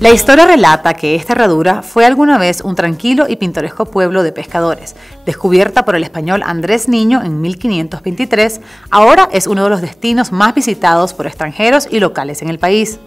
La historia relata que esta herradura fue alguna vez un tranquilo y pintoresco pueblo de pescadores. Descubierta por el español Andrés Niño en 1523, ahora es uno de los destinos más visitados por extranjeros y locales en el país.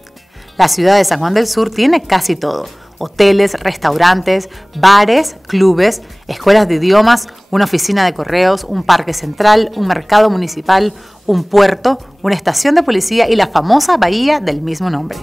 La ciudad de San Juan del Sur tiene casi todo. Hoteles, restaurantes, bares, clubes, escuelas de idiomas, una oficina de correos, un parque central, un mercado municipal, un puerto, una estación de policía y la famosa bahía del mismo nombre.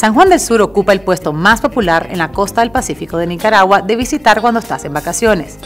San Juan del Sur ocupa el puesto más popular en la costa del Pacífico de Nicaragua de visitar cuando estás en vacaciones.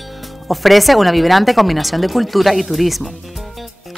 Ofrece una vibrante combinación de cultura y turismo.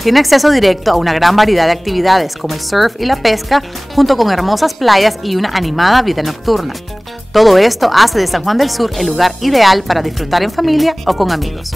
Tiene acceso directo a una gran variedad de actividades como el surf y la pesca, junto con hermosas playas y una animada vida nocturna. Todo esto hace de San Juan del Sur el lugar ideal para disfrutar en familia o con amigos.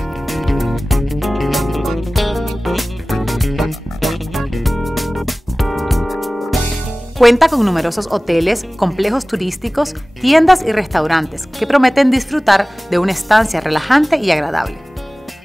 Cuenta con numerosos hoteles, complejos turísticos, tiendas y restaurantes que prometen disfrutar de una estancia relajante y agradable.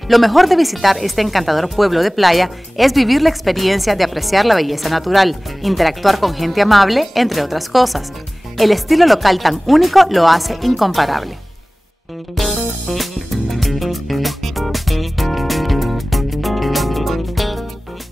Lo mejor de visitar este encantador pueblo de playa es vivir la experiencia de apreciar la belleza natural, interactuar con gente amable, entre otras cosas. El estilo local tan único lo hace incomparable.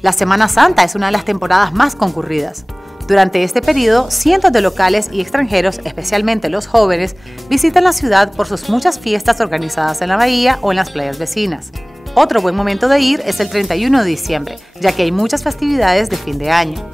La Semana Santa es una de las temporadas más concurridas. Durante este periodo, cientos de locales y extranjeros, especialmente los jóvenes, visitan la ciudad por sus muchas fiestas organizadas en la bahía o en las playas vecinas. Otro buen momento de ir es el 31 de diciembre, ya que hay muchas festividades de fin de año.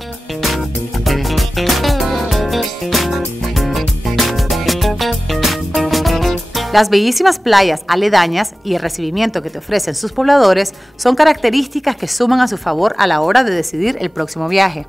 Las bellísimas playas aledañas y el recibimiento que te ofrecen sus pobladores son características que suman a su favor a la hora de decidir el próximo viaje.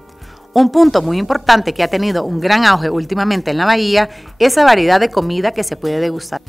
Un punto muy importante que ha tenido un gran auge últimamente en la bahía es la variedad de comida que se puede degustar.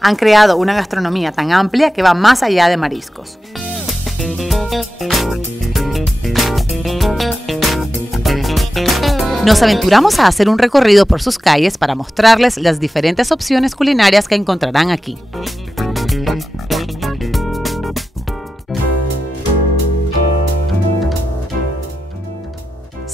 Han creado una gastronomía tan amplia que va más allá de mariscos. Nos aventuramos a hacer un recorrido por sus calles para mostrarles las diferentes opciones culinarias que encontrarán aquí.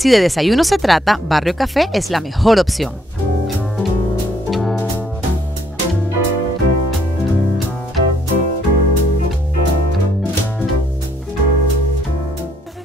Si de desayuno se trata, Barrio Café es la mejor opción.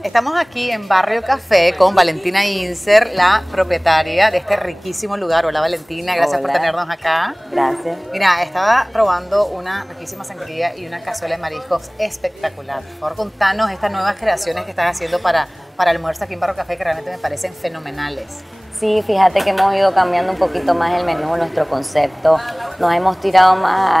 Estamos aquí en Barrio Café con Valentina Inser, la propietaria de este riquísimo lugar. Hola Valentina, gracias por tenernos acá. Gracias. Mira, estaba probando una riquísima sangría y una cazuela de mariscos espectacular. Por favor, contanos estas nuevas creaciones que estás haciendo para para almuerzo aquí en Barro Café que realmente me parecen fenomenales. Sí, fíjate que hemos ido cambiando un poquito más el menú, nuestro concepto. Nos hemos tirado más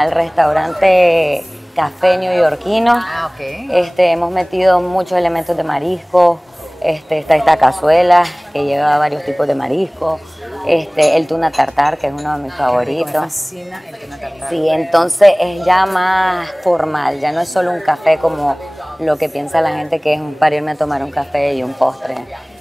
al restaurante café neoyorquino. Ah, ok. Este, hemos metido muchos elementos de marisco. Este, está esta cazuela que lleva varios tipos de marisco. Este, el tuna tartar, que es uno de mis favoritos. me fascina el tuna tartar. Sí, entonces es ya más formal, ya no es solo un café como lo que piensa la gente que es para irme a tomar un café y un postre.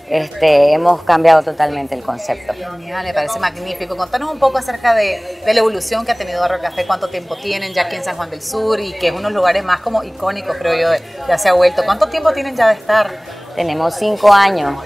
Este, hemos cambiado totalmente el concepto. Genial, me parece magnífico. Contanos un poco acerca de, la evolución que ha tenido Barro Café, cuánto tiempo tienen ya aquí en San Juan del Sur y que es uno de los lugares más como icónicos, creo yo, ya se ha vuelto. ¿Cuánto tiempo tienen ya de estar? Tenemos cinco años,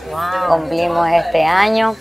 cumplimos este año.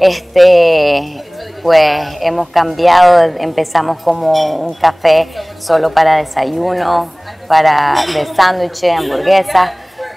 Este, pues hemos cambiado, empezamos como un café solo para desayuno, para de sándwiches, hamburguesas,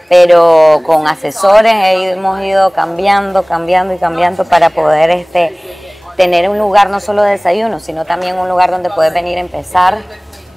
pero con asesores hemos ido cambiando, cambiando y cambiando para poder este, tener un lugar no solo de desayuno, sino también un lugar donde puedes venir a empezar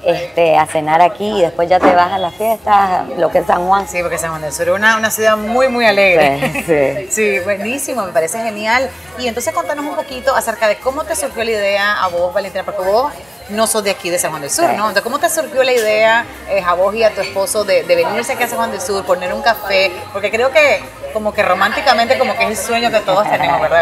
este, a cenar aquí y después ya te vas a las fiestas, lo que es San Juan. Sí, porque San Juan del Sur es una, una ciudad muy, muy alegre. Sí, sí. buenísimo, me parece genial. Y entonces contanos un poquito acerca de cómo te surgió la idea a vos, Valentina, porque vos no sos de aquí, de San Juan del Sur, ¿no? Entonces, ¿cómo te surgió la idea eh, a vos y a tu esposo de, de, venirse aquí a San Juan del Sur, poner un café? Porque creo que como que románticamente como que es el sueño que todos tenemos, ¿verdad?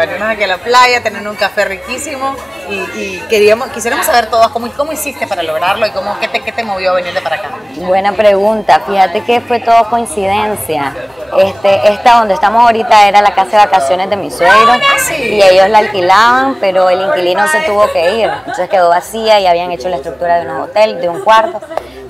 Venirnos aquí a la playa, tener un café riquísimo y, queríamos, quisiéramos saber todos cómo, cómo hiciste para lograrlo y cómo, qué, te, qué te movió a venirte para acá. Buena pregunta, fíjate que fue todo coincidencia. Este, esta donde estamos ahorita era la casa de vacaciones de mi suegro Ah, y ellos la alquilaban, pero el inquilino se tuvo que ir, entonces quedó vacía y habían hecho la estructura de un hotel, de un cuarto.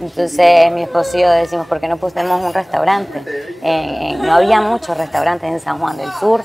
Entonces mi esposo y yo decimos, ¿por qué no pusimos un restaurante? no había muchos restaurantes en San Juan del Sur,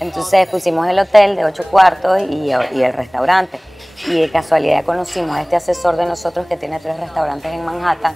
entonces pusimos el hotel de ocho cuartos y, y el restaurante. Y de casualidad conocimos a este asesor de nosotros que tiene tres restaurantes en Manhattan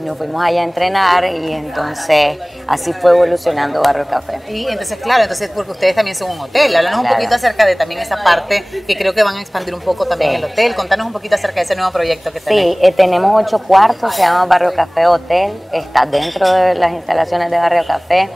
nos fuimos allá a entrenar y entonces así fue evolucionando Barrio Café. Y entonces, claro, entonces porque ustedes también son un hotel, háblanos un poquito acerca de también esa parte que creo que van a expandir un poco también el hotel, contanos un poquito acerca de ese nuevo proyecto que tenemos. Sí, eh, tenemos ocho cuartos, se llama Barrio Café Hotel, está dentro de las instalaciones de Barrio Café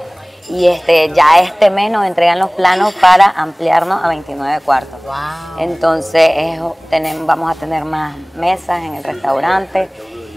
y este ya este mes nos entregan los planos para ampliarnos a 29 cuartos. Wow. Entonces tenemos, vamos a tener más mesas en el restaurante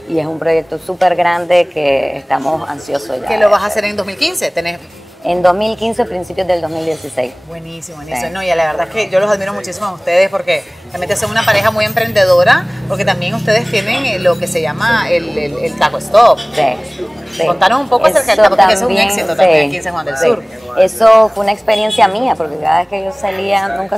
y es un proyecto súper grande que estamos ansiosos ya. ¿Qué lo vas a hacer en 2015? ¿Tenés en 2015, principios del 2016. Buenísimo, buenísimo. No, y la verdad es que yo los admiro muchísimo a ustedes porque realmente son una pareja muy emprendedora, porque también ustedes tienen eh, lo que se llama el, el, taco stop. Sí. Contanos un poco acerca del taco, porque es un éxito también aquí en San Juan del Sur. Eso fue una experiencia mía, porque cada vez que yo salía nunca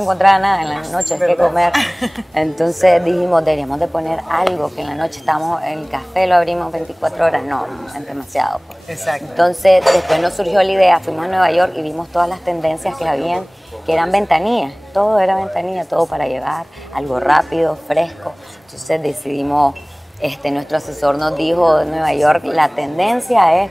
encontraba nada en la noche que comer. Entonces dijimos, deberíamos de poner algo, que en la noche estamos, el café lo abrimos 24 horas, no, es demasiado. Pues. Exacto. Entonces después nos surgió la idea, fuimos a Nueva York y vimos todas las tendencias que habían, que eran ventanillas, todo era ventanilla, todo para llevar, algo rápido, fresco. Entonces decidimos este, nuestro asesor nos dijo en Nueva York, la tendencia es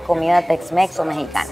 comida Tex-Mex o mexicana.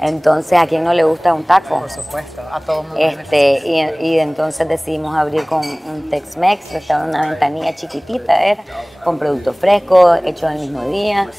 Entonces, ¿a quién no le gusta un taco? Por supuesto, a todo mundo. Este, y, entonces decidimos abrir con un Tex-Mex, estaba una ventanilla chiquitita, era, con productos frescos, hechos el mismo día.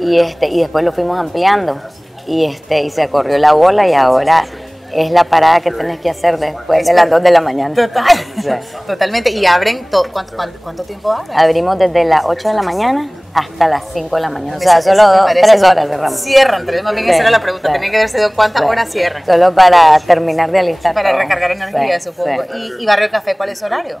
Y, este, y después lo fuimos ampliando. Y, este, y se corrió la bola y ahora es la parada que tienes que hacer después de las 2 de la mañana. Total. Totalmente. ¿Y abren ¿cuánto, cuánto, tiempo abren? Abrimos desde las 8 de la mañana hasta las 5 de la mañana. O sea, solo 3 horas cerramos. Cierran, pero más bien esa era la pregunta. Tenía que haber sido cuántas horas cierran. Solo para terminar de alistar. Para recargar energía, supongo. ¿Y, ¿Y, Barrio Café cuál es su horario?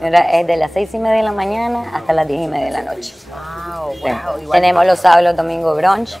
Es de las 6 y media de la mañana hasta las 10 y media de la noche. Wow, wow. Tenemos los sábados, domingos brunch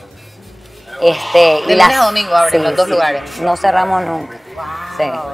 este, de lunes a domingo abren los dos lugares. No cerramos nunca.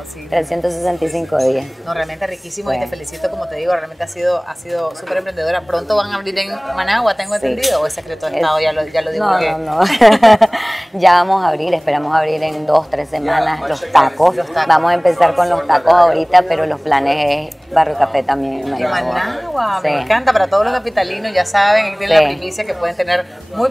Sí, 365 días. No, realmente riquísimo y te felicito, como te digo, realmente ha sido ha sido súper emprendedora. Pronto van a abrir en Managua, tengo entendido, o es secreto de Estado, ya lo, ya lo digo. No, no, no. ya vamos a abrir, esperamos abrir en dos, tres semanas los, tacos. Vamos a empezar con los tacos ahorita, pero los planes es Barrio Café también en Managua. me encanta, para todos los capitalinos, ya saben, tienen la primicia que pueden tener muy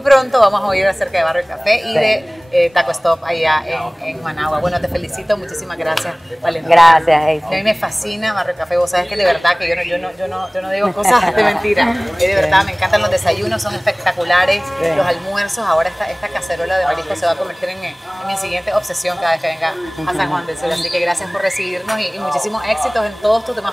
pronto. Vamos a oír acerca de Barrio Café y de eh, Taco Stop allá en, en, Managua. Bueno, te felicito, muchísimas gracias, Valentina. Gracias, A mí me fascina Barrio Café, vos sabes que de verdad que yo no, yo no, yo no, yo no digo cosas de mentira. de verdad, me encantan los desayunos, son espectaculares, los almuerzos, ahora esta, esta cacerola de marisco se va a convertir en, mi siguiente obsesión cada vez que venga a San Juan del Sur. Así que gracias por recibirnos y, muchísimos éxitos en todos tus demás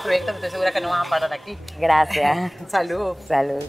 proyectos, estoy segura que no van a parar aquí. Gracias. Salud. Salud.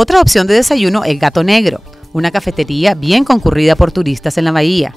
Otra opción de desayuno es Gato Negro, una cafetería bien concurrida por turistas en la bahía.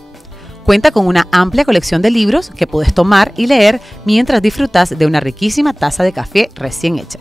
Cuenta con una amplia colección de libros que puedes tomar y leer mientras disfrutas de una riquísima taza de café recién hecha.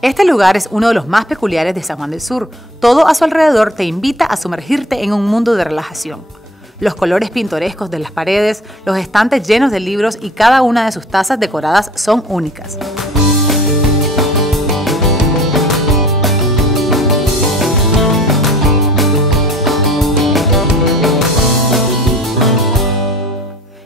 Este lugar es uno de los más peculiares de San Juan del Sur. Todo a su alrededor te invita a sumergirte en un mundo de relajación los colores pintorescos de las paredes, los estantes llenos de libros y cada una de sus tazas decoradas son únicas.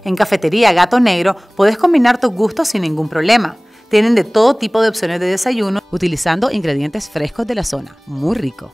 En Cafetería Gato Negro puedes combinar tus gustos sin ningún problema. Tienen de todo tipo de opciones de desayuno utilizando ingredientes frescos de la zona. Muy rico.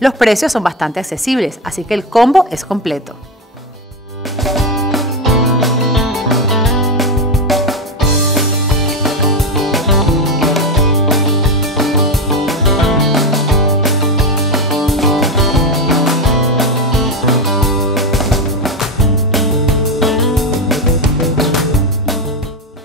Los precios son bastante accesibles, así que el combo es completo.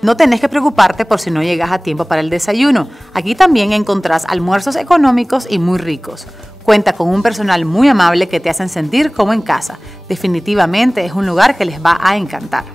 No tenés que preocuparte por si no llegas a tiempo para el desayuno. Aquí también encontrás almuerzos económicos y muy ricos. Cuenta con un personal muy amable que te hacen sentir como en casa. Definitivamente es un lugar que les va a encantar.